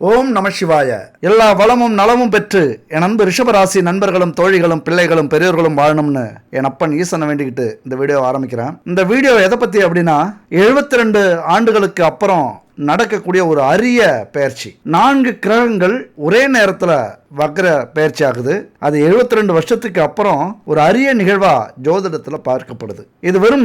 ஓம் நம சிவாய. எல்லா வளமும் நலமும் பெற்று என் அன்பு ரிஷபராசி நண்பர்களும் தோழிகளும் பிள்ளைகளும் பெரியோர்களும் வாழணும்னு என் அப்பன் ஈசனை வேண்டிக்கிட்டு இந்த வீடியோ ஆரம்பிக்கிறேன். இந்த வீடியோ எதை பத்தி அப்படின்னா 72 ரெண்டு ஆண்டுகளுக்கு அப்புறம் நடக்கக்கூடிய ஒரு அரிய பயிற்சி. நான்கு கிரகங்கள் ஒரே நேரத்தில் வக்ர பயிற்சி ஆகுது. அது 72 ரெண்டு வருஷத்துக்கு அப்புறம் ஒரு அரிய நிகழ்வா ஜோதிடத்தில் பார்க்கப்படுது. இது வெறும்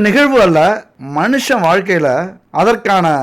நிகழ்வு அல்ல மனுஷன் வாழ்க்கையில் அதற்கான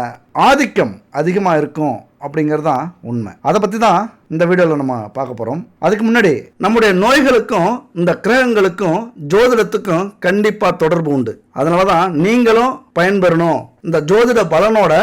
ஆதிக்கம் அதிகமாக இருக்கும் அப்படிங்கிறது தான் உண்மை. அதை பற்றி தான் இந்த வீடியோவில் நம்ம பார்க்க போகிறோம் அதுக்கு முன்னாடி நம்முடைய நோய்களுக்கும் இந்த கிரகங்களுக்கும் ஜோதிடத்துக்கும் கண்டிப்பாக தொடர்பு உண்டு. அதனால தான் நீங்களும் பயன்பெறணும். இந்த ஜோதிட பலனோட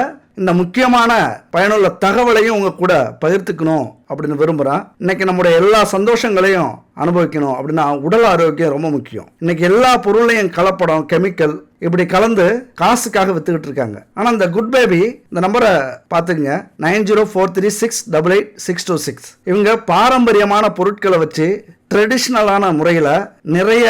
இந்த முக்கியமான பயனுள்ள தகவலையும் உங்க கூட பகிர்த்துக்கணும் அப்படின்னு விரும்புகிறேன் இன்னைக்கு நம்முடைய எல்லா சந்தோஷங்களையும் அனுபவிக்கணும் அப்படின்னா உடல் ஆரோக்கியம் ரொம்ப முக்கியம். இன்னைக்கு எல்லா பொருளையும் கலப்படம் கெமிக்கல் இப்படி கலந்து காசுக்காக வித்துக்கிட்டு இருக்காங்க ஆனால் இந்த குட் பேபி இந்த நம்பரை பார்த்துக்குங்க. Nine zero four three six double eight six two six. இவங்க பாரம்பரியமான பொருட்களை வச்சு ட்ரெடிஷ்னலான முறையில் நிறைய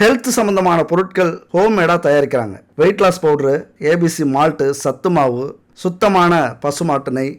ஹெல்த் சம்பந்தமான பொருட்கள் ஹோம்மேடாக தயாரிக்கிறாங்க. Weight loss powder ABC malt சத்து மாவு சுத்தமான பசுமாட்டு நெய்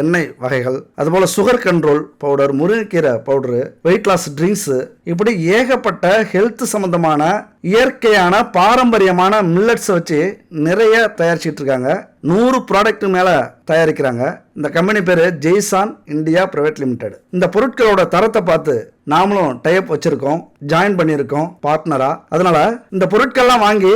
எண்ணெய் வகைகள் அதுபோல் சுகர் கண்ட்ரோல் பவுடர் முருங்கைக்கீரை பவுடரு வெயிட் லாஸ் ட்ரிங்க்ஸு இப்படி ஏகப்பட்ட ஹெல்த் சம்பந்தமான இயற்கையான பாரம்பரியமான மில்லட்ஸை வச்சு நிறைய தயாரிச்சிட்டு இருக்காங்க நூறு ப்ராடக்ட் மேலே தயாரிக்கிறாங்க. இந்த கம்பெனி பேர் ஜெய்சான் இந்தியா பிரைவேட் லிமிடெட் இந்த பொருட்களோட தரத்தை பார்த்து நாமளும் டைப் வச்சிருக்கோம் ஜாயின் பண்ணியிருக்கோம் பார்ட்னரா அதனால இந்த பொருட்கள்லாம் வாங்கி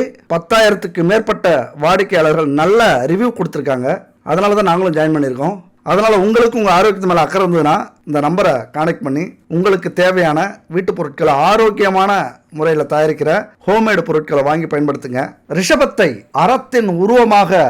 பத்தாயிரத்துக்கு மேற்பட்ட வாடிக்கையாளர்கள் நல்ல ரிவ்யூ கொடுத்துருக்காங்க. அதனால தான் நாங்களும் ஜாயின் பண்ணியிருக்கோம். அதனால் உங்களுக்கு உங்கள் ஆரோக்கியத்து மேலே அக்கறை இருந்ததுன்னா இந்த நம்பரை கனெக்ட் பண்ணி உங்களுக்கு தேவையான வீட்டு பொருட்களை ஆரோக்கியமான முறையில் தயாரிக்கிற ஹோம்மேடு பொருட்களை வாங்கி பயன்படுத்துங்க. ரிஷபத்தை அறத்தின் உருவமாக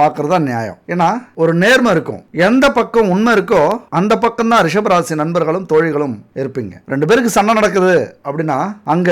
பார்க்கறது தான் நியாயம். ஏன்னா ஒரு நேர்மை இருக்கும். எந்த பக்கம் உண்மை இருக்கோ அந்த பக்கம் தான் ரிஷபராசி நண்பர்களும் தோழிகளும் இருப்பீங்க. ரெண்டு பேருக்கு சண்டை நடக்குது அப்படின்னா அங்க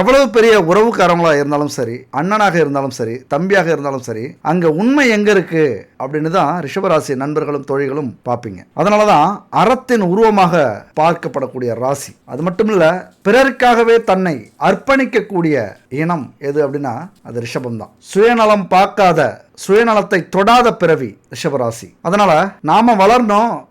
எவ்வளவு பெரிய உறவுக்காரங்களா இருந்தாலும் சரி அண்ணனாக இருந்தாலும் சரி தம்பியாக இருந்தாலும் சரி அங்க உண்மை எங்க இருக்கு அப்படின்னு தான் ரிஷபராசி நண்பர்களும் தோழிகளும் பார்ப்பீங்க. அதனாலதான் அறத்தின் உருவமாக பார்க்கப்படக்கூடிய ராசி. அது மட்டும் இல்ல பிறருக்காகவே தன்னை அர்ப்பணிக்கக்கூடிய இனம் எது அப்படின்னா அது ரிஷபம் தான் சுயநலம் பார்க்காத சுயநலத்தை தொடாத பிறவி ரிஷபராசி. அதனால நாம வளரணும்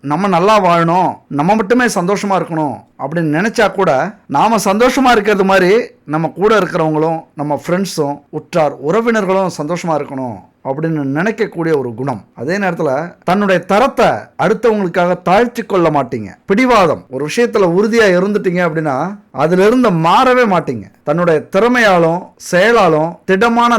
நம்ம நல்லா வாழணும் நம்ம மட்டுமே சந்தோஷமா இருக்கணும் அப்படின்னு நினைச்சா கூட நாம சந்தோஷமா இருக்கிறது மாதிரி நம்ம கூட இருக்கிறவங்களும் நம்ம ஃப்ரெண்ட்ஸும் உற்றார் உறவினர்களும் சந்தோஷமா இருக்கணும் அப்படின்னு நினைக்கக்கூடிய ஒரு குணம். அதே நேரத்தில் தன்னுடைய தரத்தை அடுத்தவங்களுக்காக தாழ்த்தி கொள்ள மாட்டீங்க. பிடிவாதம். ஒரு விஷயத்தில் உறுதியாக இருந்துட்டீங்க அப்படின்னா அதிலிருந்து மாறவே மாட்டீங்க. தன்னுடைய திறமையாலும் செயலாலும் திடமான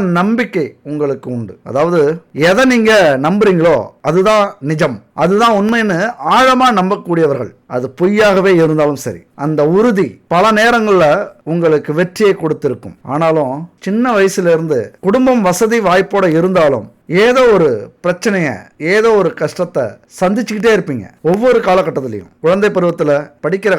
நம்பிக்கை உங்களுக்கு உண்டு. அதாவது எதை நீங்க நம்புறீங்களோ அதுதான் நிஜம். அதுதான் உண்மைன்னு ஆழமா நம்பக்கூடியவர்கள். அது பொய்யாகவே இருந்தாலும் சரி. அந்த உறுதி பல நேரங்களில் உங்களுக்கு வெற்றியை கொடுத்திருக்கும். ஆனாலும் சின்ன வயசுல இருந்து குடும்பம் வசதி வாய்ப்போட இருந்தாலும் ஏதோ ஒரு பிரச்சனையை ஏதோ ஒரு கஷ்டத்தை சந்திச்சுக்கிட்டே இருப்பீங்க. ஒவ்வொரு காலகட்டத்திலையும். குழந்தை பருவத்தில் படிக்கிற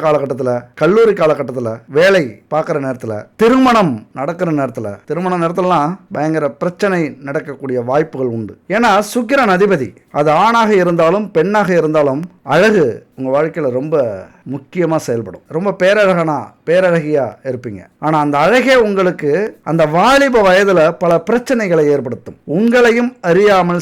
காலகட்டத்தில் கல்லூரி காலகட்டத்தில் வேலை பார்க்குற நேரத்தில் திருமணம் நடக்கிற நேரத்தில் திருமண நேரத்திலலாம் பயங்கர பிரச்சனை நடக்கக்கூடிய வாய்ப்புகள் உண்டு. ஏன்னா சுக்கிரன் அதிபதி. அது ஆணாக இருந்தாலும் பெண்ணாக இருந்தாலும் அழகு உங்கள் வாழ்க்கையில் ரொம்ப முக்கியமாக செயல்படும். ரொம்ப பேரழகனா பேரழகியா இருப்பீங்க. ஆனால் அந்த அழகே உங்களுக்கு அந்த வாலிப வயதில் பல பிரச்சனைகளை ஏற்படுத்தும். உங்களையும் அறியாமல்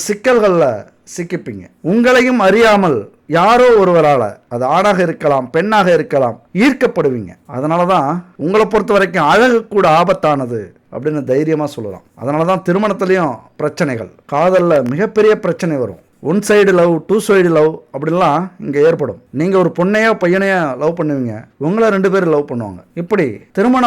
சிக்கல்களில் சிக்கிப்பீங்க. உங்களையும் அறியாமல் யாரோ ஒருவரால் அது ஆணாக இருக்கலாம் பெண்ணாக இருக்கலாம் ஈர்க்கப்படுவீங்க. அதனால தான் உங்களை பொறுத்த வரைக்கும் அழகு கூட ஆபத்தானது அப்படின்னு தைரியமாக சொல்லலாம். அதனால தான் திருமணத்துலேயும் பிரச்சனைகள். காதலில் மிகப்பெரிய பிரச்சனை வரும். One side love two side love அப்படிலாம் இங்கே ஏற்படும். நீங்கள் ஒரு பொண்ணையோ பையனையோ லவ் பண்ணுவீங்க. உங்களை ரெண்டு பேரும் லவ் பண்ணுவாங்க. இப்படி திருமண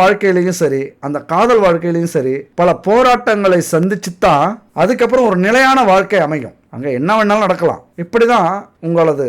வாழ்க்கையிலையும் சரி அந்த காதல் வாழ்க்கையிலையும் சரி பல போராட்டங்களை சந்திச்சு தான் அதுக்கப்புறம் ஒரு நிலையான வாழ்க்கை அமையும். அங்கே என்ன வேணாலும் நடக்கலாம். இப்படி தான் உங்களது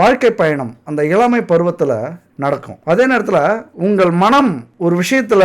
வாழ்க்கை பயணம் அந்த இளமை பருவத்தில் நடக்கும். அதே நேரத்தில் உங்கள் மனம் ஒரு விஷயத்தில்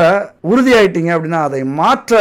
உறுதியாயிட்டீங்க அப்படின்னா அதை மாற்ற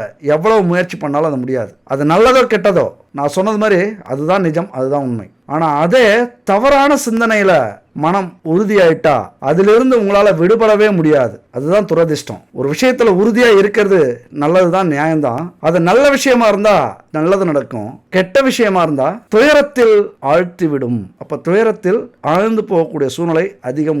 எவ்வளவு முயற்சி பண்ணாலும் அது முடியாது. அது நல்லதோ கெட்டதோ? நான் சொன்னது மாதிரி அதுதான் நிஜம் அதுதான் உண்மை. ஆனால் அதே தவறான சிந்தனையில் மனம் உறுதியாயிட்டா அதிலிருந்து உங்களால் விடுபடவே முடியாது. அதுதான் துரதிர்ஷ்டம். ஒரு விஷயத்தில் உறுதியாக இருக்கிறது நல்லது தான் நியாயம்தான். அது நல்ல விஷயமா இருந்தா நல்லது நடக்கும். கெட்ட விஷயமா இருந்தா துயரத்தில் ஆழ்த்தி விடும் துயரத்தில் ஆழ்ந்து போகக்கூடிய சூழ்நிலை அதிகம்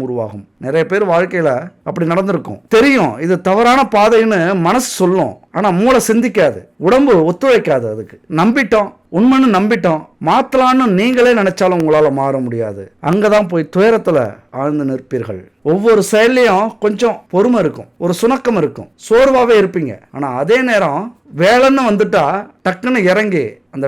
உருவாகும். நிறைய பேர் வாழ்க்கையில் அப்படி நடந்திருக்கும். தெரியும் இது தவறான பாதைன்னு மனசு சொல்லும். ஆனால் மூளை சிந்திக்காது. உடம்பு ஒத்துழைக்காது அதுக்கு. நம்பிட்டோம் உண்மைன்னு நம்பிட்டோம் மாத்தலான்னு நீங்களே நினைச்சாலும் உங்களால் மாற முடியாது. அங்கே தான் போய் துயரத்தில் ஆழ்ந்து நிற்பீர்கள். ஒவ்வொரு செயல்லையும் கொஞ்சம் பொறுமை இருக்கும் ஒரு சுணக்கம் இருக்கும். சோர்வாகவே இருப்பீங்க. ஆனால் அதே நேரம் வேலைன்னு வந்துட்டா டக்குன்னு இறங்கி அந்த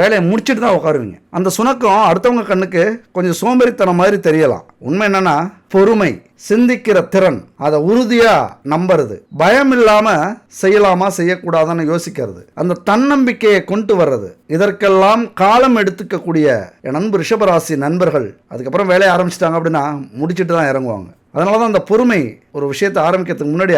வேலையை முடிச்சுட்டு தான் உட்காருவீங்க அந்த சுணக்கம் அடுத்தவங்க கண்ணுக்கு கொஞ்சம் சோம்பேறித்தனம் மாதிரி தெரியலாம். உண்மை என்னன்னா பொறுமை சிந்திக்கிற திறன் அதை உறுதியா நம்புறது. பயம் இல்லாம செய்யலாமா செய்யக்கூடாதான்னு யோசிக்கிறது. அந்த தன்னம்பிக்கையை கொண்டு வர்றது. இதற்கெல்லாம் காலம் எடுத்துக்கக்கூடிய என் நண்பு ரிஷபராசி நண்பர்கள் அதுக்கப்புறம் வேலையை ஆரம்பிச்சிட்டாங்க அப்படின்னா முடிச்சிட்டு தான் இறங்குவாங்க. அதனால தான் அந்த பொறுமை ஒரு விஷயத்தை ஆரம்பிக்கிறதுக்கு முன்னாடி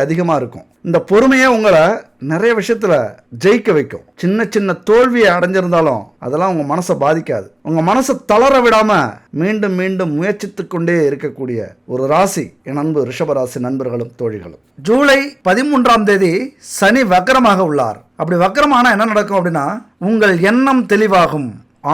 அதிகமாக இருக்கும். இந்த பொறுமையே உங்களை நிறைய விஷயத்தில் ஜெயிக்க வைக்கும். சின்ன சின்ன தோல்வியை அடைஞ்சிருந்தாலும் அதெல்லாம் உங்கள் மனசை பாதிக்காது. உங்கள் மனசை தளர விடாமல் மீண்டும் மீண்டும் முயற்சித்து கொண்டே இருக்கக்கூடிய ஒரு ராசி என் அன்பு ரிஷபராசி நண்பர்களும் தோழிகளும். ஜூலை பதிமூன்றாம் தேதி சனி வக்கரமாக உள்ளார். அப்படி வக்கரமான என்ன நடக்கும் அப்படின்னா உங்கள் எண்ணம் தெளிவாகும்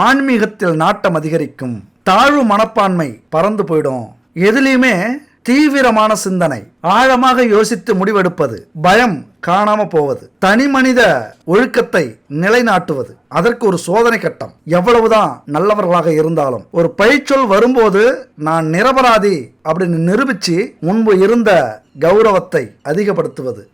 ஆன்மீகத்தில் நாட்டம் அதிகரிக்கும் தாழ்வு மனப்பான்மை பறந்து போயிடும். எதுலேயுமே தீவிரமான சிந்தனை. ஆழமாக யோசித்து முடிவெடுப்பது. பயம் காணாம போவது. தனி மனித ஒழுக்கத்தை நிலைநாட்டுவது. அதற்கு ஒரு சோதனை கட்டம். எவ்வளவுதான் நல்லவர்களாக இருந்தாலும். ஒரு பழிச்சொல் வரும்போது நான் நிரபராதி அப்படின்னு நிரூபிச்சு முன்பு இருந்த கௌரவத்தை அதிகப்படுத்துவது.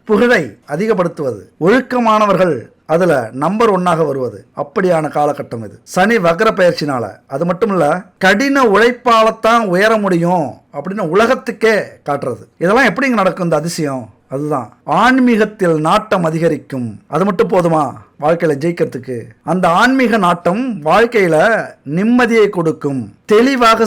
புகழை அதிகப்படுத்துவது. ஒழுக்கமானவர்கள் அதில் நம்பர் ஒன்னாக வருவது. அப்படியான காலகட்டம் இது. சனி வக்ர பயிற்சினால. அது மட்டும் இல்லை கடின உழைப்பாலத்தான் உயர முடியும் அப்படின்னு உலகத்துக்கே காட்டுறது. இதெல்லாம் எப்படிங்க நடக்கும்? இந்த அதிசயம். அதுதான். ஆன்மீகத்தில் நாட்டம் அதிகரிக்கும். அது மட்டும் போதுமா? வாழ்க்கையில ஜெயிக்கிறதுக்கு. அந்த ஆன்மீக நாட்டம் வாழ்க்கையில நிம்மதியை கொடுக்கும். தெளிவாக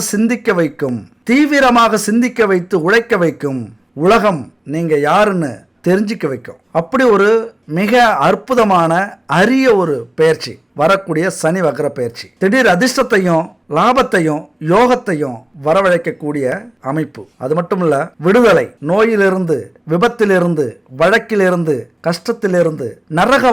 சிந்திக்க வைக்கும். தீவிரமாக சிந்திக்க வைத்து உழைக்க வைக்கும். உலகம் நீங்க யாருன்னு தெரிஞ்சிக்க வைக்கும். அப்படி ஒரு மிக அற்புதமான அரிய ஒரு பயிற்சி வரக்கூடிய சனி வக்கர பயிற்சி. திடீர் அதிர்ஷ்டத்தையும் லாபத்தையும் யோகத்தையும் வரவழைக்கக்கூடிய அமைப்பு. அது மட்டும் இல்ல விடுதலை நோயிலிருந்து விபத்திலிருந்து வழக்கிலிருந்து கஷ்டத்திலிருந்து நரக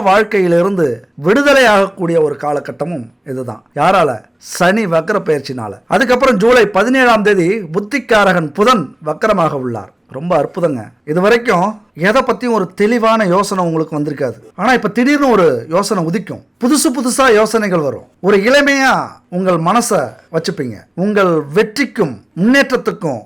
வாழ்க்கையிலிருந்து விடுதலை ஆகக்கூடிய ஒரு காலகட்டமும் இதுதான். யாரால? சனி வக்கர பயிற்சினால. அதுக்கப்புறம் ஜூலை பதினேழாம் தேதி புத்திக்காரகன் புதன் வக்கரமாக உள்ளார். ரொம்ப அற்புதங்க. இது வரைக்கும் எதை பற்றியும் ஒரு தெளிவான யோசனை உங்களுக்கு வந்திருக்காது. ஆனால் இப்போ திடீர்னு ஒரு யோசனை உதிக்கும். புதுசு புதுசாக யோசனைகள் வரும். ஒரு இளமையாக உங்கள் மனசை வச்சுப்பீங்க. உங்கள் வெற்றிக்கும் முன்னேற்றத்துக்கும்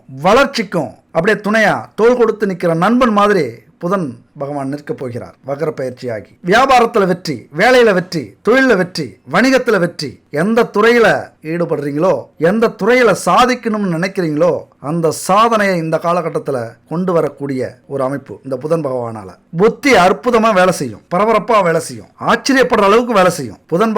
வளர்ச்சிக்கும் அப்படியே துணையாக தோல் கொடுத்து நிற்கிற நண்பன் மாதிரி புதன் பகவான் நிற்கப் போகிறார். வகர பயிற்சியாகி. வியாபாரத்தில் வெற்றி வேலையில் வெற்றி தொழிலில் வெற்றி வணிகத்தில் வெற்றி எந்த துறையில் ஈடுபடுறீங்களோ எந்த துறையில் சாதிக்கணும்னு நினைக்கிறீங்களோ அந்த சாதனையை இந்த காலகட்டத்தில் கொண்டு வரக்கூடிய ஒரு அமைப்பு இந்த புதன் பகவானால. புத்தி அற்புதமாக வேலை செய்யும். பரபரப்பாக வேலை செய்யும். ஆச்சரியப்படுற அளவுக்கு வேலை செய்யும். புதன்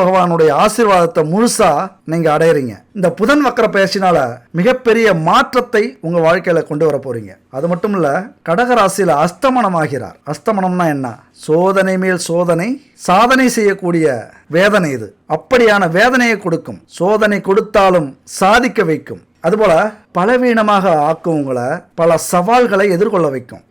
பகவானுடைய ஆசீர்வாதத்தை முழுசாக நீங்கள் அடையிறீங்க. இந்த புதன் வக்கர பயிற்சினால் மிகப்பெரிய மாற்றத்தை உங்கள் வாழ்க்கையில் கொண்டு வர போகிறீங்க அது மட்டும் இல்லை கடகராசியில் அஸ்தமனமாகிறார். அஸ்தமனம்னா என்ன? சோதனை மேல் சோதனை சாதனை செய்யக்கூடிய வேதனை இது. அப்படியான வேதனையை கொடுக்கும். சோதனை கொடுத்தாலும் சாதிக்க வைக்கும். அதுபோல பலவீனமாக ஆக்கும் உங்களை பல சவால்களை எதிர்கொள்ள வைக்கும்.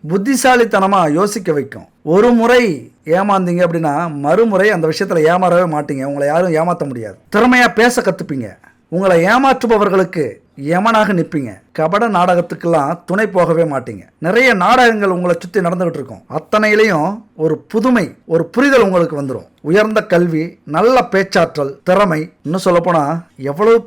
புத்திசாலித்தனமாக யோசிக்க வைக்கும். ஒரு முறை ஏமாந்தீங்க அப்படின்னா மறுமுறை அந்த விஷயத்தில் ஏமாறவே மாட்டீங்க. உங்களை யாரும் ஏமாற்ற முடியாது. திறமையாக பேச கற்றுப்பீங்க உங்களை ஏமாற்றுபவர்களுக்கு யமனாக நிற்பீங்க. கபட நாடகத்துக்கெல்லாம் துணை போகவே மாட்டீங்க. நிறைய நாடகங்கள் உங்களை சுற்றி நடந்துகிட்டு இருக்கும். அத்தனையிலையும் ஒரு புதுமை ஒரு புரிதல் உங்களுக்கு வந்துடும் உயர்ந்த கல்வி நல்ல பேச்சாற்றல் திறமை. இன்னும் சொல்லப்போனால் எவ்வளவு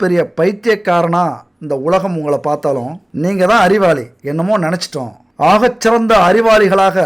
பெரிய பைத்தியக்காரனா இந்த உலகம் உங்களை பார்த்தாலும் நீங்கள் தான் அறிவாளி. என்னமோ நினச்சிட்டோம். ஆகச்சிறந்த அறிவாளிகளாக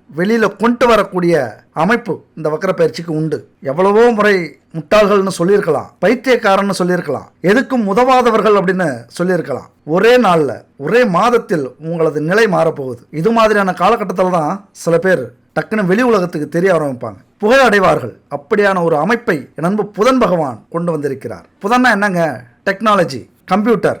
வெளியில் கொண்டு வரக்கூடிய அமைப்பு இந்த வக்கர பயிற்சிக்கு உண்டு. எவ்வளவோ முறை முட்டாள்கள்னு சொல்லியிருக்கலாம் பைத்தியக்காரன்னு சொல்லியிருக்கலாம் எதுக்கும் உதவாதவர்கள் அப்படின்னு சொல்லியிருக்கலாம். ஒரே நாளில் ஒரே மாதத்தில் உங்களது நிலை மாறப்போகுது. இது மாதிரியான காலகட்டத்தில் தான் சில பேர் டக்குன்னு வெளி உலகத்துக்கு தெரிய ஆரம்பிப்பாங்க. புகழ் அடைவார்கள். அப்படியான ஒரு அமைப்பை நண்பு புதன் பகவான் கொண்டு வந்திருக்கிறார். புதன்னா என்னங்க? Technology computer.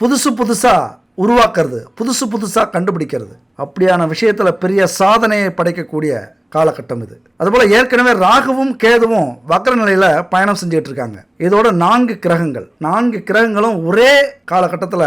புதுசு புதுசாக உருவாக்குறது புதுசு புதுசாக கண்டுபிடிக்கிறது. அப்படியான விஷயத்தில் பெரிய சாதனையை படைக்கக்கூடிய காலகட்டம் இது. அதுபோல் ஏற்கனவே ராகுவும் கேதுவும் வக்கர நிலையில் பயணம் செஞ்சுட்டு இருக்காங்க இதோட நான்கு கிரகங்கள். நான்கு கிரகங்களும் ஒரே காலகட்டத்தில்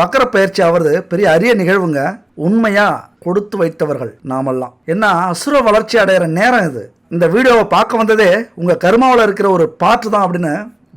வக்கர பயிற்சி ஆகிறது பெரிய அரிய நிகழ்வுங்க. உண்மையாக கொடுத்து வைத்தவர்கள் நாமெல்லாம். என்ன அசுர வளர்ச்சி அடைகிற நேரம் இது. இந்த வீடியோவை பார்க்க வந்ததே உங்கள் கருமாவில் இருக்கிற ஒரு பாட்டு தான் அப்படின்னு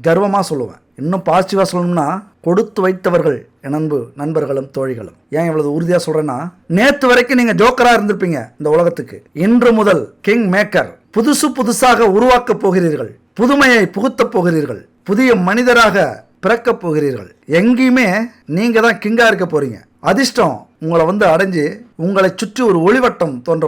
கர்வமாக சொல்லுவேன். இன்னும் பாசிட்டிவாக சொல்லணும்னா கொடுத்து வைத்தவர்கள் எனன்பு நண்பர்களும் தோழிகளும். ஏன் இவ்வளவு உறுதியாக சொல்கிறேன்னா நேற்று வரைக்கும் நீங்கள் ஜோக்கராக இருந்திருப்பீங்க இந்த உலகத்துக்கு. இன்று முதல் கிங் மேக்கர் புதுசு புதுசாக உருவாக்கப் போகிறீர்கள் புதுமையை புகுத்தப் போகிறீர்கள் புதிய மனிதராக பிறக்கப் போகிறீர்கள். எங்கேயுமே நீங்கள் தான் கிங்காக இருக்க போகிறீங்க அதிர்ஷ்டம் உங்களை வந்து அடைஞ்சு உங்களை சுற்றி ஒரு ஒளிவட்டம் தோன்ற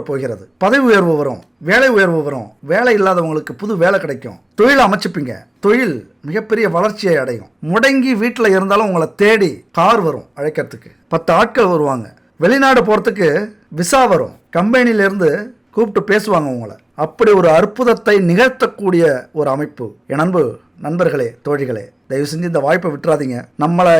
போகிறது. பதவி உயர்வு வரும் வேலை உயர்வு வரும் வேலை இல்லாதவங்களுக்கு புது வேலை கிடைக்கும். தொழில் அமைச்சுப்பீங்க. தொழில் மிகப்பெரிய வளர்ச்சியை அடையும். முடங்கி வீட்டில் இருந்தாலும் உங்களை தேடி கார் வரும் அழைக்கிறதுக்கு. பத்து ஆட்கள் வருவாங்க. வெளிநாடு போகிறதுக்கு விசா வரும். கம்பெனியிலேருந்து கூப்பிட்டு பேசுவாங்க உங்களை. அப்படி ஒரு அற்புதத்தை நிகழ்த்தக்கூடிய ஒரு அமைப்பு. என் அன்பு நண்பர்களே தோழிகளே தயவு செஞ்சு இந்த வாய்ப்பை விட்டுறாதீங்க. நம்மளை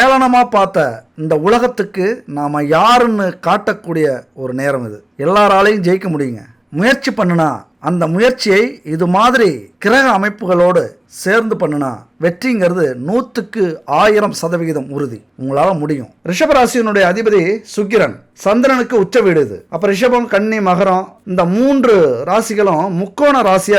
ஏளனமாக பார்த்த இந்த உலகத்துக்கு நாம் யாருன்னு காட்டக்கூடிய ஒரு நேரம் இது. எல்லாராலையும் ஜெயிக்க முடியுங்க. முயற்சி பண்ணுனா அந்த முயற்சியை இது மாதிரி கிரக அமைப்புகளோடு சேர்ந்து பண்ணுனா வெற்றிங்கிறது நூற்றுக்கு ஆயிரம் சதவிகிதம் உறுதி. உங்களால் முடியும். ரிஷபராசியினுடைய அதிபதி சுக்கிரன் சந்திரனுக்கு உச்ச வீடு இது. அப்ப ரிஷபம் கன்னி மகரம் இந்த மூன்று ராசிகளும் முக்கோண ராசியா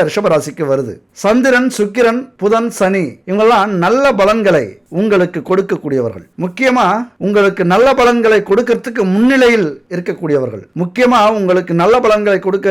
ரிஷபராசிக்கு வருது. சந்திரன் சுக்கிரன் புதன் சனி இவங்கெல்லாம் நல்ல பலன்களை உங்களுக்கு கொடுக்கக்கூடியவர்கள். முக்கியமா உங்களுக்கு நல்ல பலன்களை கொடுக்கறதுக்கு முன்னிலையில் இருக்கக்கூடியவர்கள். முக்கியமா உங்களுக்கு நல்ல பலன்களை கொடுக்க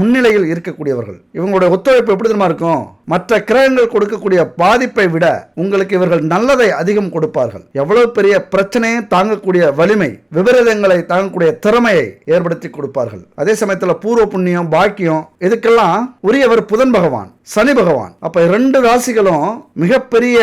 முன்னிலையில் இருக்கக்கூடியவர்கள். இவங்களுடைய ஒத்துழைப்பு எப்படி தெரியுமா இருக்கும்? மற்ற கிரகங்கள் கொடுக்கக்கூடிய பாதிப்பை விட உங்களுக்கு இவர்கள் நல்லதை அதிகம் கொடுப்பார்கள். எவ்வளவு பெரிய பிரச்சனையை தாங்கக்கூடிய வலிமை விபரீதங்களை தாங்கக்கூடிய திறமையை ஏற்படுத்தி கொடுப்பார்கள். அதே சமயத்தில் பூர்வ புண்ணியம் பாக்கியம் இதுக்கெல்லாம் உரியவர் புதன் பகவான். சனி பகவான். அப்போ ரெண்டு ராசிகளும் மிகப்பெரிய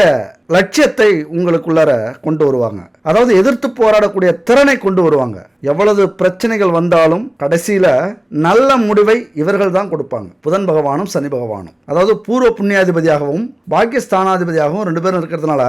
லட்சியத்தை உங்களுக்குள்ளார கொண்டு வருவாங்க. அதாவது எதிர்த்து போராடக்கூடிய திறனை கொண்டு வருவாங்க. எவ்வளவு பிரச்சனைகள் வந்தாலும் கடைசியில் நல்ல முடிவை இவர்கள் தான் கொடுப்பாங்க. புதன் பகவானும் சனி பகவானும். அதாவது பூர்வ புண்ணியாதிபதியாகவும் பாக்கியஸ்தானாதிபதியாகவும் ரெண்டு பேரும் இருக்கிறதுனால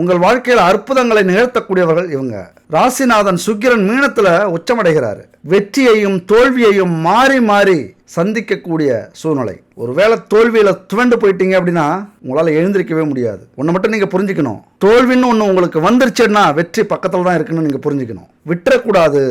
உங்கள் வாழ்க்கையில் அற்புதங்களை நிகழ்த்தக்கூடியவர்கள் இவங்க. ராசிநாதன் சுக்கிரன் மீனத்தில் உச்சமடைகிறார். வெற்றியையும் தோல்வியையும் மாறி மாறி சந்திக்கக்கூடிய சூழ்நிலை. ஒருவேளை தோல்வியில் துவண்டு போயிட்டீங்க அப்படின்னா உங்களால் எழுந்திருக்கவே முடியாது. ஒன்று மட்டும் நீங்கள் புரிஞ்சுக்கணும். தோல்வின்னு ஒன்று உங்களுக்கு வந்துருச்சுன்னா வெற்றி பக்கத்தில் தான் இருக்குன்னு நீங்கள் புரிஞ்சுக்கணும். விட்டுறக்கூடாது.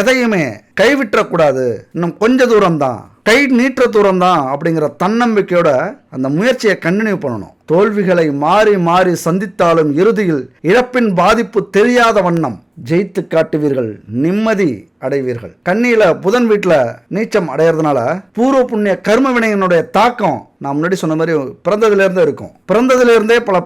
எதையுமே கைவிட்டுறக்கூடாது. இன்னும் கொஞ்ச தூரம் தான் கை நீட்டுற தூரம் தான் அப்படிங்கிற தன்னம்பிக்கையோட அந்த முயற்சியை கண்டினியூ பண்ணணும். தோல்விகளை மாறி மாறி சந்தித்தாலும் இறுதியில் இழப்பின் பாதிப்பு தெரியாத வண்ணம் ஜெயித்து காட்டுவீர்கள் நிம்மதி அடைவீர்கள். கண்ணியில புதன் வீட்டில் நீச்சம் அடையிறதுனால பூர்வ புண்ணிய கர்ம வினையினுடைய தாக்கம் நான் முன்னாடி சொன்ன மாதிரி பிறந்ததுலேருந்தே இருக்கும். பிறந்ததிலிருந்தே பல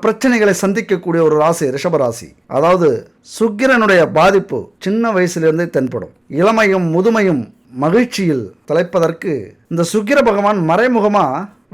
பிரச்சனைகளை சந்திக்கக்கூடிய ஒரு ராசி ரிஷப ராசி அதாவது சுக்கிரனுடைய பாதிப்பு சின்ன வயசுல இருந்தே தென்படும். இளமையும் முதுமையும் மகிழ்ச்சியில் தலைப்பதற்கு இந்த சுக்கிர பகவான் மறைமுகமா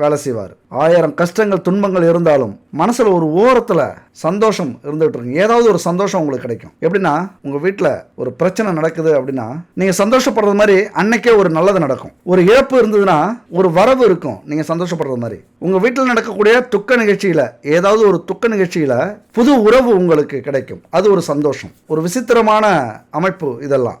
வேலை செய்வார். ஆயிரம் கஷ்டங்கள் துன்பங்கள் இருந்தாலும் மனசில் ஒரு ஓரத்தில் சந்தோஷம் இருந்துகிட்டு இருக்கு ஏதாவது ஒரு சந்தோஷம் உங்களுக்கு கிடைக்கும். எப்படின்னா உங்கள் வீட்டில் ஒரு பிரச்சனை நடக்குது அப்படின்னா நீங்கள் சந்தோஷப்படுறது மாதிரி அன்னைக்கே ஒரு நல்லது நடக்கும். ஒரு இழப்பு இருந்ததுன்னா ஒரு வரவு இருக்கும். நீங்கள் சந்தோஷப்படுறது மாதிரி. உங்கள் வீட்டில் நடக்கக்கூடிய துக்க நிகழ்ச்சியில் ஏதாவது ஒரு துக்க நிகழ்ச்சியில் புது உறவு உங்களுக்கு கிடைக்கும். அது ஒரு சந்தோஷம். ஒரு விசித்திரமான அமைப்பு இதெல்லாம்.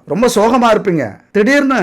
ரொம்ப சோகமாக இருப்பீங்க. திடீர்னு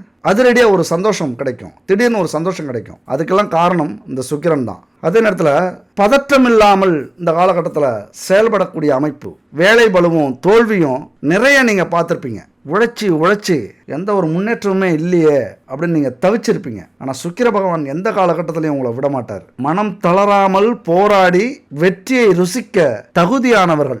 அதிரடியாக ஒரு சந்தோஷம் கிடைக்கும். திடீர்னு ஒரு சந்தோஷம் கிடைக்கும். அதுக்கெல்லாம் காரணம் இந்த சுக்கிரன் தான். அதே நேரத்தில் பதற்றம் இல்லாமல் இந்த காலகட்டத்தில் செயல்படக்கூடிய அமைப்பு வேலை பலுவும் தோல்வியும் நிறைய நீங்கள் பார்த்துருப்பீங்க. உழைச்சி உழைச்சி எந்த ஒரு முன்னேற்றமுமே இல்லையே அப்படின்னு நீங்கள் தவிச்சிருப்பீங்க. ஆனால் சுக்கிர பகவான் எந்த காலகட்டத்திலையும் உங்களை விட மாட்டார். மனம் தளராமல் போராடி வெற்றியை ருசிக்க தகுதியானவர்கள்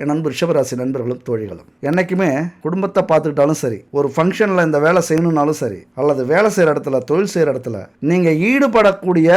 என் நண்பர் ரிஷபராசி நண்பர்களும் தோழிகளும். என்றைக்குமே குடும்பத்தை பார்த்துக்கிட்டாலும் சரி ஒரு ஃபங்க்ஷனில் இந்த வேலை செய்யணும்னாலும் சரி அல்லது வேலை செய்கிற இடத்துல தொழில் செய்கிற இடத்துல நீங்கள் ஈடுபடக்கூடிய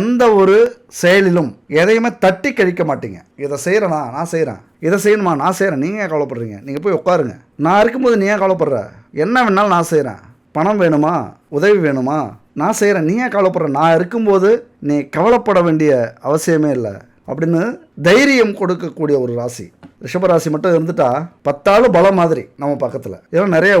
எந்த ஒரு செயலிலும் எதையுமே தட்டி கழிக்க மாட்டீங்க. இதை செய்கிறேனா நான் செய்கிறேன் இதை செய்யணுமா? நான் செய்கிறேன் நீங்கள் ஏன் கவலைப்படுறீங்க? நீங்கள் போய் உட்காருங்க. நான் இருக்கும்போது நீ ஏன் கவலைப்படுற? என்ன வேணாலும் நான் செய்கிறேன் பணம் வேணுமா? உதவி வேணுமா? நான் செய்கிறேன் நீ ஏன் கவலைப்படுற? நான் இருக்கும்போது நீ கவலைப்பட வேண்டிய அவசியமே இல்லை. அப்படின்னு தைரியம் கொடுக்கக்கூடிய ஒரு ராசி. ரிஷபராசி மட்டும் இருந்துட்டா பத்தாலும் பலம் மாதிரி நம்ம பக்கத்தில். இதெல்லாம் நிறைய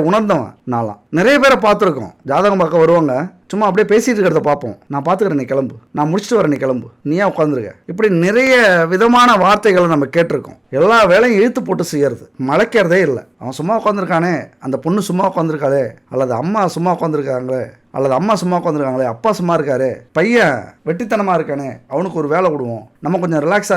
உணர்ந்தவன் நாளாம் நிறைய பேரை பார்த்துருக்கோம். ஜாதகம் பார்க்க வருவாங்க. சும்மா அப்படியே பேசிகிட்டு இருக்கிறத பார்ப்போம். நான் பார்த்துக்கிறேன் நீ கிளம்பு. நான் முடிச்சுட்டு வரேன் நீ கிளம்பு. நீயா உட்காந்துருக்க. இப்படி நிறைய விதமான வார்த்தைகளை நம்ம கேட்டிருக்கோம். எல்லா வேலையும் இழுத்து போட்டு செய்யறது. மலைக்கிறதே இல்லை. அவன் சும்மா உட்காந்துருக்கானே. அந்த பொண்ணு சும்மா உட்காந்துருக்காளே. அல்லது அம்மா சும்மா உட்காந்துருக்காங்களே. அல்லது அம்மா சும்மா உட்காந்துருக்காங்களே. அப்பா சும்மா இருக்காரு. பையன் வெட்டித்தனமாக இருக்கானே. அவனுக்கு ஒரு வேலை கொடுவோம். நம்ம கொஞ்சம் ரிலாக்ஸாக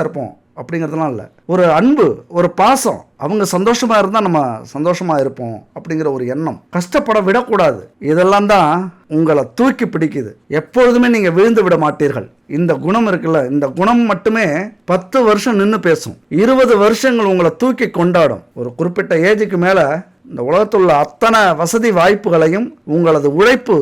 இருப்போம். அப்படிங்கிறதுலாம் இல்லை. ஒரு அன்பு ஒரு பாசம் அவங்க சந்தோஷமாக இருந்தால் நம்ம சந்தோஷமாக இருப்போம் அப்படிங்கிற ஒரு எண்ணம். கஷ்டப்பட விடக்கூடாது. இதெல்லாம் தான் உங்களை தூக்கி பிடிக்குது. எப்பொழுதுமே நீங்கள் விழுந்து விட மாட்டீர்கள். இந்த குணம் இருக்குல்ல இந்த குணம் மட்டுமே பத்து வருஷம் நின்று பேசும். இருபது வருஷங்கள் உங்களை தூக்கி கொண்டாடும். ஒரு குறிப்பிட்ட ஏஜுக்கு மேலே இந்த உலகத்தில் உள்ள அத்தனை வசதி வாய்ப்புகளையும் உங்களது உழைப்பு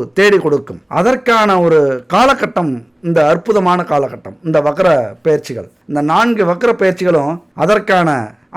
தேடி கொடுக்கும். அதற்கான ஒரு காலகட்டம் இந்த அற்புதமான காலகட்டம் இந்த வக்கர பயிற்சிகள். இந்த நான்கு வக்கர பயிற்சிகளும் அதற்கான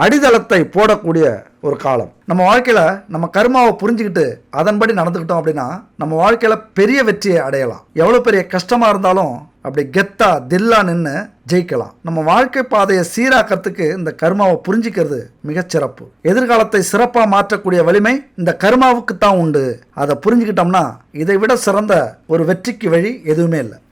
அடித்தளத்தை போடக்கூடிய ஒரு காலம். நம்ம வாழ்க்கையில் நம்ம கர்மாவை புரிஞ்சுக்கிட்டு அதன்படி நடந்துக்கிட்டோம் அப்படின்னா நம்ம வாழ்க்கையில் பெரிய வெற்றியை அடையலாம். எவ்வளோ பெரிய கஷ்டமாக இருந்தாலும் அப்படி கெத்தா தில்லா நின்று ஜெயிக்கலாம். நம்ம வாழ்க்கை பாதையை சீராக்கிறதுக்கு இந்த கர்மாவை புரிஞ்சுக்கிறது மிகச்சிறப்பு எதிர்காலத்தை சிறப்பாக மாற்றக்கூடிய வலிமை இந்த கர்மாவுக்கு தான் உண்டு. அதை புரிஞ்சுக்கிட்டோம்னா இதை விட சிறந்த ஒரு வெற்றிக்கு வழி எதுவுமே இல்லை.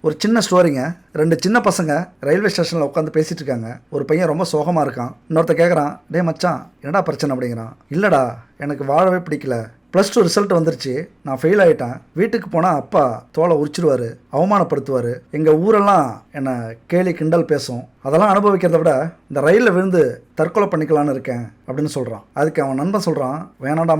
ஒரு சின்ன ஸ்டோரிங்க. ரெண்டு சின்ன பசங்க ரயில்வே ஸ்டேஷனில் உட்காந்து பேசிட்டு இருக்காங்க. ஒரு பையன் ரொம்ப சோகமாக இருக்கான். இன்னொருத்த கேட்குறான் டே மச்சான் என்னடா பிரச்சனை? அப்படிங்கிறான். இல்லைடா எனக்கு வாழவே பிடிக்கல. ப்ளஸ் டூ ரிசல்ட் வந்துருச்சு. நான் ஃபெயில் ஆகிட்டேன் வீட்டுக்கு போனால் அப்பா தோலை உரிச்சிருவார் அவமானப்படுத்துவார். எங்கள் ஊரெல்லாம் என்னை கேலி கிண்டல் பேசும். அதெல்லாம் அனுபவிக்கிறத விட இந்த ரயிலில் விழுந்து தற்கொலை பண்ணிக்கலான்னு இருக்கேன் அப்படின்னு சொல்கிறான் அதுக்கு அவன் நண்பன் சொல்கிறான் வேணாடா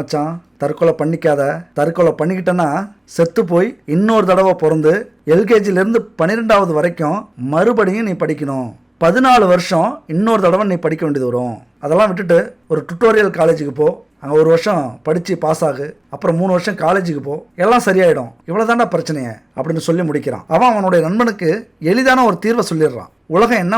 மச்சான் தற்கொலை பண்ணிக்காத. தற்கொலை பண்ணிக்கிட்டேன்னா செத்து போய் இன்னொரு தடவை பிறந்து எல்கேஜிலேருந்து பன்னிரெண்டாவது வரைக்கும் மறுபடியும் நீ படிக்கணும். பதினாலு வருஷம் இன்னொரு தடவை நீ படிக்க வேண்டியது வரும். அதெல்லாம் விட்டுட்டு ஒரு டுட்டோரியல் காலேஜுக்கு போ. அங்கே ஒரு வருஷம் படித்து பாஸ் ஆகு அப்புறம் மூணு வருஷம் காலேஜுக்கு போ எல்லாம் சரியாயிடும். இவ்வளோதாண்டா பிரச்சனையே அப்படின்னு சொல்லி முடிக்கிறான். அவன் அவனுடைய நண்பனுக்கு எளிதான ஒரு தீர்வை சொல்லிடுறான். உலகம் என்ன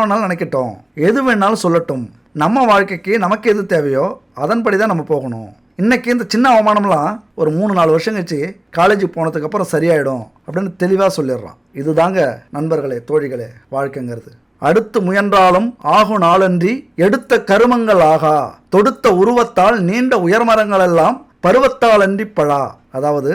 வேணாலும் நினைக்கட்டும் எது வேணாலும் சொல்லட்டும். நம்ம வாழ்க்கைக்கு நமக்கு எது தேவையோ அதன்படி தான் நம்ம போகணும். இன்னைக்கு இந்த சின்ன அவமானம்லாம் ஒரு மூணு நாலு வருஷம் கழிச்சு காலேஜுக்கு போனதுக்கப்புறம் சரியாயிடும் அப்படின்னு தெளிவாக சொல்லிடுறான். இதுதாங்க நண்பர்களே தோழிகளே வாழ்க்கைங்கிறது. அடுத்து முயன்றாலும் ஆகு நாளன்றி எடுத்த கருமங்கள் ஆகா தொடுத்த உருவத்தால் நீண்ட உயர்மரங்களெல்லாம் பருவத்தால் அன்றி பழா. அதாவது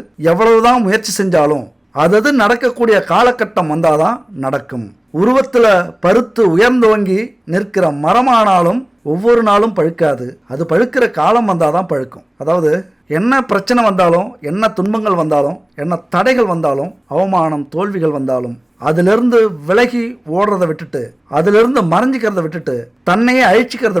எவ்வளவுதான் முயற்சி செஞ்சாலும் அதது நடக்கக்கூடிய காலகட்டம் வந்தாதான் நடக்கும். உருவத்தில் பருத்து உயர்ந்தோங்கி நிற்கிற மரமானாலும் ஒவ்வொரு நாளும் பழுக்காது. அது பழுக்கிற காலம் வந்தாதான் பழுக்கும். அதாவது என்ன பிரச்சனை வந்தாலும் என்ன துன்பங்கள் வந்தாலும் என்ன தடைகள் வந்தாலும் அவமானம் தோல்விகள் வந்தாலும் அதிலிருந்து விலகி ஓடுறத விட்டுட்டு அதிலிருந்து மறைஞ்சிக்கிறத விட்டுட்டு தன்னையே அழிச்சிக்கிறத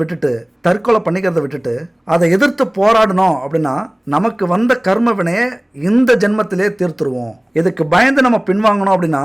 விட்டுட்டு தற்கொலை பண்ணிக்கிறத விட்டுட்டு அதை எதிர்த்து போராடணும் அப்படின்னா நமக்கு வந்த கர்ம வினையை இந்த ஜென்மத்திலே தீர்த்துருவோம். இதுக்கு பயந்து நம்ம பின்வாங்கணும் அப்படின்னா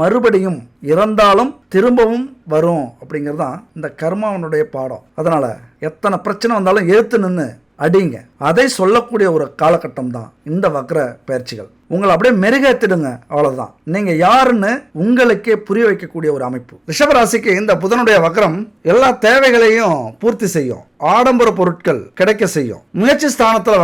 மறுபடியும் இறந்தாலும் திரும்பவும் வரும் அப்படிங்கிறது தான் இந்த கர்மாவனுடைய பாடம். அதனால் எத்தனை பிரச்சனை வந்தாலும் ஏற்று நின்று அடிங்க. அதை சொல்லக்கூடிய ஒரு காலகட்டம் தான் இந்த வக்ர பயிற்சிகள். உங்களை அப்படியே மெருகேத்திடுங்க அவ்வளவுதான். நீங்க யாருன்னு உங்களுக்கே புரிய வைக்கக்கூடிய ஒரு அமைப்பு. ரிஷபராசிக்கு இந்த புதனுடைய வக்ரம் எல்லா தேவைகளையும் பூர்த்தி செய்யும். ஆடம்பர பொருட்கள் கிடைக்க செய்யும். முயற்சி ஸ்தானத்துல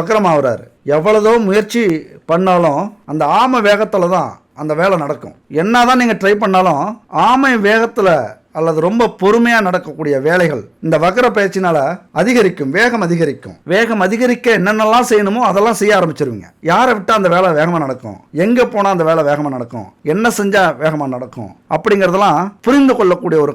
வக்ரம் ஆகுறாரு. எவ்வளதோ முயற்சி பண்ணாலும் அந்த ஆம வேகத்துல தான் அந்த வேலை நடக்கும். என்னதான் நீங்க ட்ரை பண்ணாலும் ஆமை வேகத்துல அல்லது ரொம்ப பொறுமையா நடக்கக்கூடிய வேலைகள் இந்த வக்கர பயிற்சினால அதிகரிக்கும் வேகம் அதிகரிக்கும். வேகம் அதிகரிக்க என்னென்னலாம் செய்யணுமோ அதெல்லாம் செய்ய ஆரம்பிச்சிருவீங்க. யாரை விட்டா அந்த வேலை வேகமா நடக்கும்? எங்க போனா அந்த வேலை வேகமா நடக்கும்? என்ன செஞ்சா வேகமா நடக்கும்? அப்படிங்கறதெல்லாம் புரிந்து கொள்ளக்கூடிய ஒரு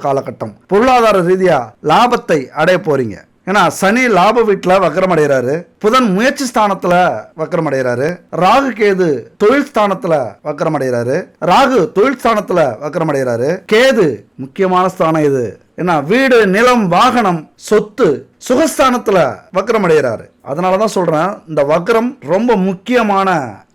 காலகட்டம். பொருளாதார ரீதியா லாபத்தை அடைய போறீங்க. ஏன்னா சனி லாப வீட்டில் வக்கரம் அடைகிறாரு புதன் முயற்சி ஸ்தானத்தில் வக்கரம் அடைகிறாரு ராகு கேது தொழில் ஸ்தானத்தில் வக்கரம் அடைகிறாரு ராகு தொழில் ஸ்தானத்தில் வக்கரம் அடைகிறாரு கேது முக்கியமான ஸ்தானம் இது. ஏன்னா வீடு நிலம் வாகனம் சொத்து சுகஸ்தானத்தில் வக்கரம் அடைகிறாரு அதனால தான் சொல்கிறேன் இந்த வக்கரம் ரொம்ப முக்கியமான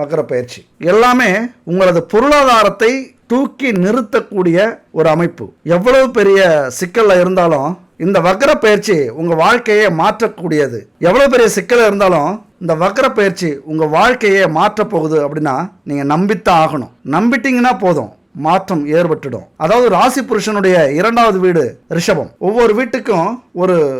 வக்கர பயிற்சி. எல்லாமே உங்களது பொருளாதாரத்தை தூக்கி நிறுத்தக்கூடிய ஒரு அமைப்பு. எவ்வளவு பெரிய சிக்கலில் இருந்தாலும் இந்த வக்கர பயிற்சி உங்கள் வாழ்க்கையை மாற்றக்கூடியது. எவ்வளோ பெரிய சிக்கல் இருந்தாலும் இந்த வக்கர பயிற்சி உங்கள் வாழ்க்கையை மாற்றப் போகுது அப்படின்னா நீங்கள் நம்பித்தான் ஆகணும். நம்பிட்டீங்கன்னா போதும். மாற்றம் ஏற்பட்டுடும். அதாவது ராசி புருஷனுடைய இரண்டாவது வீடு ரிஷபம். ஒவ்வொரு வீட்டுக்கும் ஒரு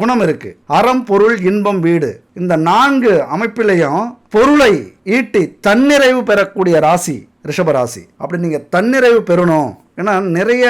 குணம் இருக்கு. அறம் பொருள் இன்பம் வீடு. இந்த நான்கு அமைப்பிலையும் பொருளை ஈட்டி தன்னிறைவு பெறக்கூடிய ராசி ரிஷப ராசி. அப்படி நீங்கள் தன்னிறைவு பெறணும். ஏன்னா நிறைய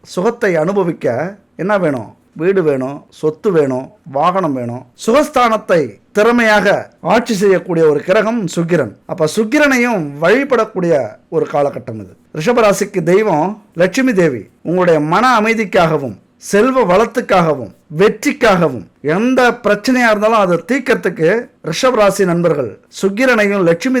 சுகத்தை அனுபவிக்க என்ன வேணும்? வீடு வேணும் சொத்து வேணும் வாகனம் வேணும். சுகஸ்தானத்தை திறமையாக ஆட்சி செய்யக்கூடிய ஒரு கிரகம் சுக்கிரன். அப்ப சுக்கிரனையும் வழிபடக்கூடிய ஒரு காலகட்டம் இது. ரிஷபராசிக்கு தெய்வம் லட்சுமி தேவி. உங்களுடைய மன அமைதிக்காகவும் செல்வ வளத்துக்காகவும் வெற்றிக்காகவும் எந்த பிரச்சனையா இருந்தாலும் அதை தீர்க்கறதுக்கு ரிஷபராசி நண்பர்கள் சுக்கிரனையும் லட்சுமி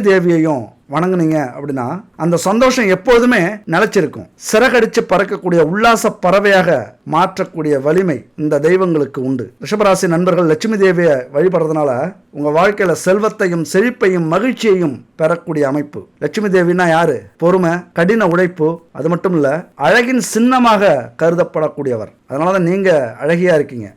தேவியையும் வணங்குனீங்க அப்படின்னா அந்த சந்தோஷம் எப்போதுமே நிலைச்சிருக்கும். சிறகடிச்சு பறக்கக்கூடிய உல்லாச பறவையாக மாற்றக்கூடிய வலிமை இந்த தெய்வங்களுக்கு உண்டு. ரிஷபராசி நண்பர்கள் லட்சுமி தேவியை வழிபடுறதுனால உங்க வாழ்க்கையில செல்வத்தையும் செழிப்பையும் மகிழ்ச்சியையும் பெறக்கூடிய அமைப்பு. லட்சுமி தேவினா யாரு? பொறுமை கடின உழைப்பு அது மட்டும் இல்ல அழகின் சின்னமாக கருதப்படக்கூடியவர். அதனாலதான் நீங்க அழகியா இருக்கீங்க. இருக்கீங்க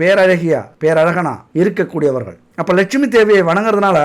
பேரழகியா? பேரழகனா? இருக்கக்கூடியவர்கள். அப்போ லட்சுமி தேவியை வணங்குறதுனால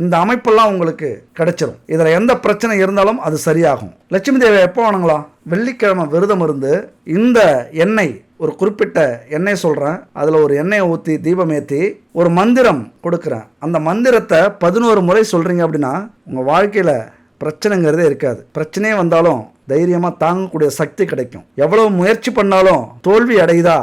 இந்த அமைப்பெல்லாம் உங்களுக்கு கிடைச்சிரும். இதில் எந்த பிரச்சனை இருந்தாலும் அது சரியாகும். லட்சுமி தேவியை எப்போ வணங்கலாம்? வெள்ளிக்கிழமை விரதம் இருந்து இந்த எண்ணெய் ஒரு குறிப்பிட்ட எண்ணெய் சொல்கிறேன் அதில் ஒரு எண்ணெயை ஊற்றி தீபம் ஏற்றி ஒரு மந்திரம் கொடுக்குறேன். அந்த மந்திரத்தை பதினோரு முறை சொல்கிறீங்க அப்படின்னா உங்கள் வாழ்க்கையில் பிரச்சனைங்கிறதே இருக்காது. பிரச்சனையே வந்தாலும் தைரியமாக தாங்கக்கூடிய சக்தி கிடைக்கும். எவ்வளவு முயற்சி பண்ணாலும் தோல்வி அடையுதா?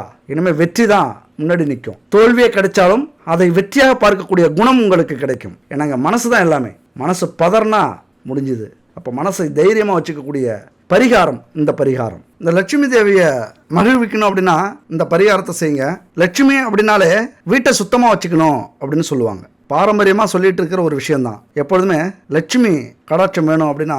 இனிமேல் வெற்றி தான். முன்னாடி நிற்கும். தோல்வியே கிடைச்சாலும் அதை வெற்றியாக பார்க்கக்கூடிய குணம் உங்களுக்கு கிடைக்கும். ஏன்னாங்க மனசு தான் எல்லாமே. மனசு பதறனா முடிஞ்சுது. அப்போ மனசை தைரியமாக வச்சுக்கக்கூடிய பரிகாரம் இந்த பரிகாரம். இந்த லட்சுமி தேவியை மகிழ்விக்கணும் அப்படின்னா இந்த பரிகாரத்தை செய்யுங்க. லட்சுமி அப்படின்னாலே வீட்டை சுத்தமாக வச்சுக்கணும் அப்படின்னு சொல்லுவாங்க. பாரம்பரியமாக சொல்லிட்டு இருக்கிற ஒரு விஷயம்தான். எப்பொழுதுமே லட்சுமி கடாட்சம் வேணும் அப்படின்னா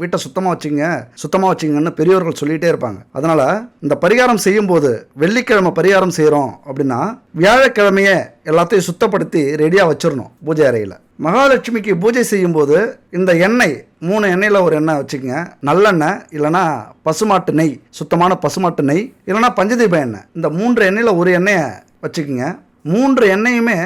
வீட்டை சுத்தமாக வச்சுங்க சுத்தமாக வச்சுங்கன்னு பெரியவர்கள் சொல்லிகிட்டே இருப்பாங்க. அதனால் இந்த பரிகாரம் செய்யும்போது வெள்ளிக்கிழமை பரிகாரம் செய்கிறோம் அப்படின்னா வியாழக்கிழமையே எல்லாத்தையும் சுத்தப்படுத்தி ரெடியாக வச்சிடணும் பூஜை அறையில். மகாலட்சுமிக்கு பூஜை செய்யும்போது இந்த எண்ணெய் மூணு எண்ணெயில் ஒரு எண்ணெய் வச்சுக்கோங்க. நல்லெண்ணெய் இல்லைனா பசுமாட்டு நெய் சுத்தமான பசுமாட்டு நெய் இல்லைனா பஞ்சதீப எண்ணெய். இந்த மூன்று எண்ணெயில் ஒரு எண்ணெயை வச்சுக்கோங்க. மூன்று எண்ணெயுமே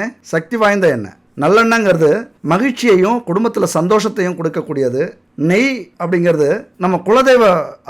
சக்தி வாய்ந்த எண்ணெய். நல்லெண்ணங்கிறது மகிழ்ச்சியையும் குடும்பத்தில் சந்தோஷத்தையும் கொடுக்கக்கூடியது. நெய் அப்படிங்கிறது நம்ம குலதெய்வ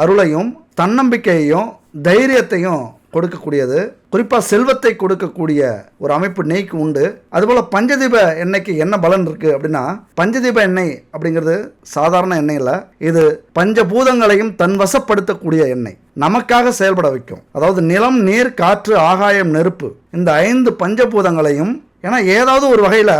அருளையும் தன்னம்பிக்கையையும் தைரியத்தையும் கொடுக்கக்கூடியது. குறிப்பாக செல்வத்தை கொடுக்கக்கூடிய ஒரு அமைப்பு நெய்க்கு உண்டு. அதுபோல் பஞ்சதீப எண்ணெய்க்கு என்ன பலன் இருக்குது அப்படின்னா பஞ்சதீப எண்ணெய் அப்படிங்கிறது சாதாரண எண்ணெய் இல்லை. இது பஞ்சபூதங்களையும் தன் வசப்படுத்தக்கூடிய எண்ணெய். நமக்காக செயல்பட வைக்கும். அதாவது நிலம் நீர் காற்று ஆகாயம் நெருப்பு இந்த ஐந்து பஞ்சபூதங்களையும் ஏன்னா ஏதாவது ஒரு வகையில்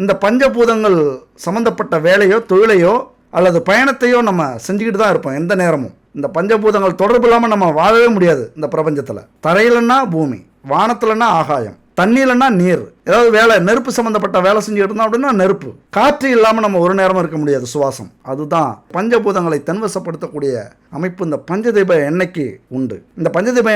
இந்த பஞ்சபூதங்கள் சம்மந்தப்பட்ட வேலையோ தொழிலையோ அல்லது பயணத்தையோ நம்ம செஞ்சுக்கிட்டு தான் இருப்போம் எந்த நேரமும். இந்த பஞ்சபூதங்கள் தொடர்பு இல்லாமல் நம்ம வாழவே முடியாது இந்த பிரபஞ்சத்தில். தரையிலன்னா பூமி வானத்துலன்னா ஆகாயம் தண்ணியிலன்னா நீர். ஏதாவது வேலை நெருப்பு சம்மந்தப்பட்ட வேலை செஞ்சுக்கிட்டு இருந்தோம் அப்படின்னா நெருப்பு. காற்று இல்லாமல் நம்ம ஒரு நேரமும் இருக்க முடியாது சுவாசம். அதுதான் பஞ்சபூதங்களை தன்வசப்படுத்தக்கூடிய அமைப்பு. இந்த பஞ்சதீப எண்ணெய்க்கு உண்டு. இந்த பஞ்சதீப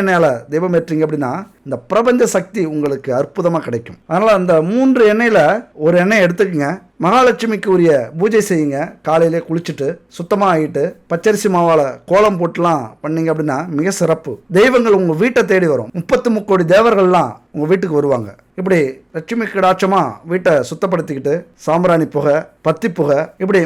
எண்ணெயால் தீபம் ஏற்றிங்க அப்படின்னா இந்த பிரபஞ்ச சக்தி உங்களுக்கு அற்புதமாக கிடைக்கும். அதனால் அந்த மூன்று எண்ணெயில் ஒரு எண்ணெய் எடுத்துக்கங்க. மகாலட்சுமிக்கு உரிய பூஜை செய்யுங்க. காலையிலே குளிச்சுட்டு சுத்தமாக ஆகிட்டு பச்சரிசி மாவால் கோலம் போட்டுலாம் பண்ணீங்க அப்படின்னா மிக சிறப்பு. தெய்வங்கள் உங்கள் வீட்டை தேடி வரும். முப்பத்து முக்கோடி தேவர்கள்லாம் உங்கள் வீட்டுக்கு வருவாங்க. இப்படி லட்சுமி கிடாட்சமாக வீட்டை சுத்தப்படுத்திக்கிட்டு சாம்பிராணி புகை பத்தி புகை இப்படி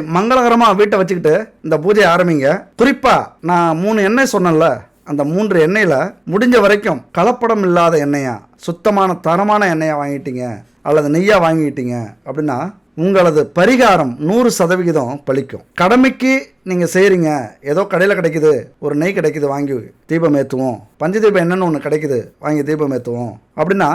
மங்களகரமாக வீட்டை வச்சுக்கிட்டு இந்த பூஜையை ஆரம்பிங்க. குறிப்பாக நான் மூணு எண்ணெய் சொன்னேன்ல அந்த மூன்று எண்ணெயில் முடிஞ்ச வரைக்கும் கலப்படம் இல்லாத எண்ணெயாக சுத்தமான தரமான எண்ணெயை வாங்கிட்டீங்க அல்லது நெய்யாக வாங்கிட்டீங்க அப்படின்னா உங்களது பரிகாரம் நூறு சதவிகிதம் பழிக்கும். கடமைக்கு நீங்கள் செய்கிறீங்க ஏதோ கடையில் கிடைக்குது. ஒரு நெய் கிடைக்குது வாங்கி தீபம் ஏற்றுவோம் பஞ்சதீபம் என்னன்னு ஒன்று கிடைக்குது வாங்கி தீபம் ஏற்றுவோம் அப்படின்னா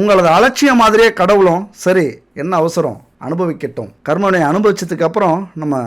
உங்களது அலட்சியம் மாதிரியே கடவுளும் சரி என்ன அவசரம் அனுபவிக்கட்டும். கர்மனை அனுபவிச்சதுக்கு அப்புறம் நம்ம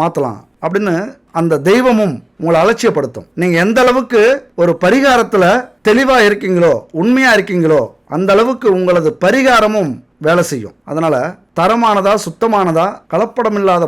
மாற்றலாம் அப்படின்னு அந்த தெய்வமும் உங்களை அலட்சியப்படுத்தும். நீங்கள் எந்த அளவுக்கு ஒரு பரிகாரத்தில் தெளிவாக இருக்கீங்களோ உண்மையாக இருக்கீங்களோ அந்த அளவுக்கு உங்களது பரிகாரமும் வேலை செய்யும். அதனால் தரமானதா சுத்தமானதா கலப்படம் இல்லாத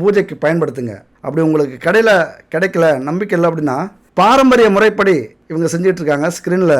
பூஜைக்கு பயன்படுத்துங்க. அப்படி உங்களுக்கு கடையில் கிடைக்கல நம்பிக்கை இல்லை அப்படின்னா பாரம்பரிய முறைப்படி இவங்க செஞ்சிட்ருக்காங்க. ஸ்க்ரீனில்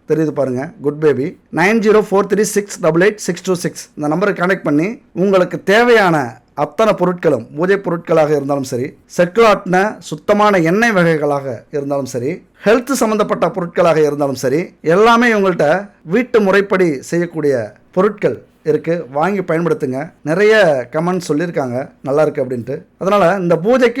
தெரியுது பாருங்க. Good baby nine zero four three six double eight six two six. இந்த நம்பரை கனெக்ட் பண்ணி உங்களுக்கு தேவையான அத்தனை பொருட்களும் பூஜை பொருட்களாக இருந்தாலும் சரி செட்லாட்டின சுத்தமான எண்ணெய் வகைகளாக இருந்தாலும் சரி ஹெல்த் சம்மந்தப்பட்ட பொருட்களாக இருந்தாலும் சரி எல்லாமே இவங்கள்ட்ட வீட்டு முறைப்படி செய்யக்கூடிய பொருட்கள் இருக்குது வாங்கி பயன்படுத்துங்க. நிறைய கமெண்ட் சொல்லியிருக்காங்க. நல்லா இருக்குது அப்படின்ட்டு. அதனால் இந்த பூஜைக்கு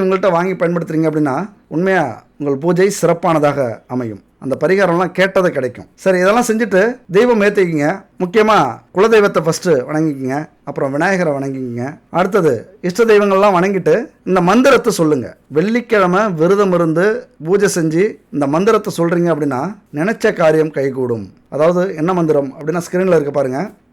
இவங்கள்ட்ட வாங்கி பயன்படுத்துறீங்க அப்படின்னா உண்மையாக உங்கள் பூஜை சிறப்பானதாக அமையும். அந்த பரிகாரம்லாம் கேட்டது கிடைக்கும். சரி இதெல்லாம் செஞ்சுட்டு தெய்வம் ஏற்றிக்கிங்க முக்கியமாக குலதெய்வத்தை ஃபஸ்ட்டு வணங்கிக்கிங்க. அப்புறம் விநாயகரை வணங்கிக்கிங்க. அடுத்தது இஷ்ட தெய்வங்கள்லாம் வணங்கிட்டு இந்த மந்திரத்தை சொல்லுங்கள் வெள்ளிக்கிழமை விரதம் இருந்து பூஜை செஞ்சு இந்த மந்திரத்தை சொல்கிறீங்க அப்படின்னா நினைச்ச காரியம் கைகூடும். அதாவது என்ன மந்திரம் அப்படின்னா ஸ்க்ரீனில் இருக்க பாருங்கள்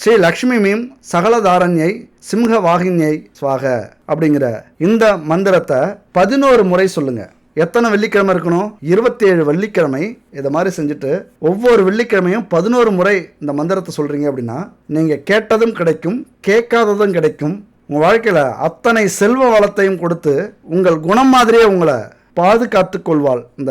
ஸ்ரீ லக்ஷ்மி மீம் சகலதாரண்யை சிம்ஹ வாகினியை சுவாக அப்படிங்கிற இந்த மந்திரத்தை பதினோரு முறை சொல்லுங்கள் எத்தனை வெள்ளிக்கிழமை இருக்கணும்? இருபத்தி ஏழு வெள்ளிக்கிழமை இதை மாதிரி செஞ்சுட்டு ஒவ்வொரு வெள்ளிக்கிழமையும் பதினோரு முறை இந்த மந்திரத்தை சொல்கிறீங்க அப்படின்னா நீங்கள் கேட்டதும் கிடைக்கும் கேட்காததும் கிடைக்கும். உங்கள் வாழ்க்கையில் அத்தனை செல்வ வளத்தையும் கொடுத்து உங்கள் குணம் மாதிரியே உங்களை பாதுகாத்து கொள்வாள் இந்த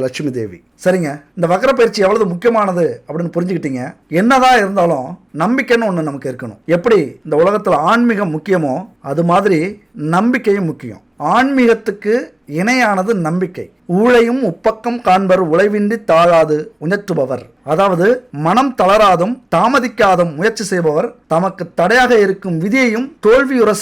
லட்சுமி தேவி. சரிங்க? இந்த வக்கர பயிற்சி எவ்வளவு முக்கியமானது அப்படின்னு புரிஞ்சுக்கிட்டீங்க. என்னதான் இருந்தாலும் நம்பிக்கைன்னு ஒன்று நமக்கு இருக்கணும். எப்படி? இந்த உலகத்தில் ஆன்மீகம் முக்கியமோ அது மாதிரி நம்பிக்கையும் முக்கியம். ஆன்மீகத்துக்கு இணையானது நம்பிக்கை. ஊழையும் உப்பக்கம் காண்பர் உழைவின்றி தாழாது உணர்த்துபவர். அதாவது மனம் தளராதும் தாமதிக்காதும் முயற்சி செய்பவர் தமக்கு தடையாக இருக்கும் விதியையும் தோல்வியுற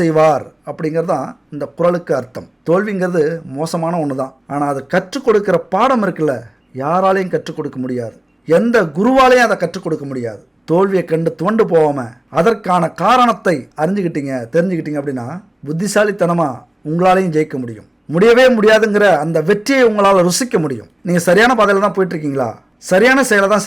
செய்வார் அப்படிங்கிறது தான் இந்த குரலுக்கு அர்த்தம். தோல்விங்கிறது மோசமான ஒன்று தான் ஆனால் அது கற்றுக் கொடுக்கிற பாடம் இருக்குல்ல யாராலையும் கற்றுக் கொடுக்க முடியாது. எந்த குருவாலையும் அதை கற்றுக் கொடுக்க முடியாது. தோல்வியை கண்டு துவண்டு போகாம அதற்கான காரணத்தை அறிஞ்சுக்கிட்டீங்க தெரிஞ்சுக்கிட்டீங்க அப்படின்னா புத்திசாலித்தனமாக உங்களாலையும் ஜெயிக்க முடியும். முடியவே முடியாதுங்கிற அந்த வெற்றியை உங்களால் ருசிக்க முடியும். நீங்கள் சரியான பாதையில் தான் போயிட்டுருக்கீங்களா? சரியான செயலை தான்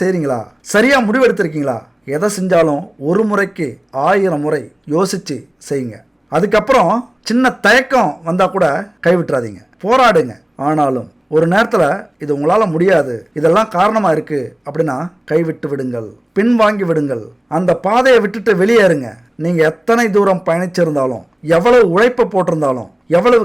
செய்கிறீங்களா சரியாக முடிவெடுத்திருக்கீங்களா எதை செஞ்சாலும் ஒரு முறைக்கு ஆயிரம் முறை யோசித்து செய்யுங்க. அதுக்கப்புறம் சின்ன தயக்கம் வந்தால் கூட கைவிட்டுறாதீங்க. போராடுங்க. ஆனாலும் ஒரு நேரத்தில் இது உங்களால் முடியாது. இதெல்லாம் காரணமாக இருக்குது அப்படின்னா கைவிட்டு விடுங்கள். பின்வாங்கி விடுங்கள். அந்த பாதையை விட்டுட்டு வெளியேறுங்க. நீங்கள் எத்தனை தூரம் பயணிச்சிருந்தாலும் எவ்வளவு உழைப்பை போட்டிருந்தாலும் எவ்வளவு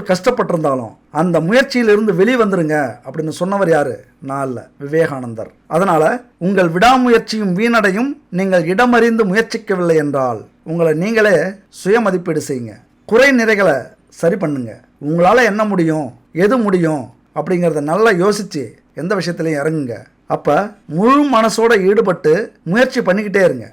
கஷ்டப்பட்டிருந்தாலும் அந்த முயற்சியிலிருந்து வெளிவந்துருங்க அப்படின்னு சொன்னவர் யாரு? நான் இல்லை விவேகானந்தர். அதனால் உங்கள் விடாமுயற்சியும் வீணடையும் நீங்கள் இடமறிந்து முயற்சிக்கவில்லை என்றால் உங்களை நீங்களே சுய மதிப்பீடு செய்யுங்க. குறை நிறைகளை சரி பண்ணுங்க. உங்களால் என்ன முடியும் எது முடியும் அப்படிங்கிறத நல்லா யோசித்து எந்த விஷயத்துலையும் இறங்குங்க. அப்போ முழு மனசோட ஈடுபட்டு முயற்சி பண்ணிக்கிட்டே இருங்க.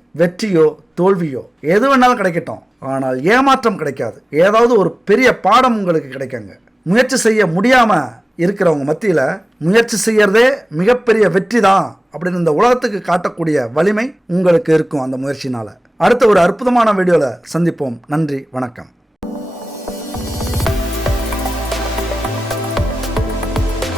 வெற்றியோ தோல்வியோ எது வேணாலும் கிடைக்கட்டும். ஆனால் ஏமாற்றம் கிடைக்காது. ஏதாவது ஒரு பெரிய பாடம் உங்களுக்கு கிடைக்குங்க. முயற்சி செய்ய முடியாமல் இருக்கிறவங்க மத்தியில் முயற்சி செய்யறதே மிகப்பெரிய வெற்றி தான் அப்படின்னு இந்த உலகத்துக்கு காட்டக்கூடிய வலிமை உங்களுக்கு இருக்கும் அந்த முயற்சினால் அடுத்த ஒரு அற்புதமான வீடியோவில் சந்திப்போம். நன்றி வணக்கம்.